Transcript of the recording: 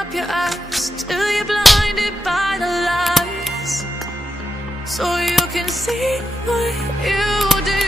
up your eyes till you're blinded by the lies, so you can see what you did.